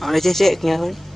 Ở đây chết chết nhau đi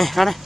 Hey, run it.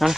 Huh?